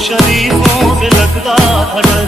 शरीफों से लगता था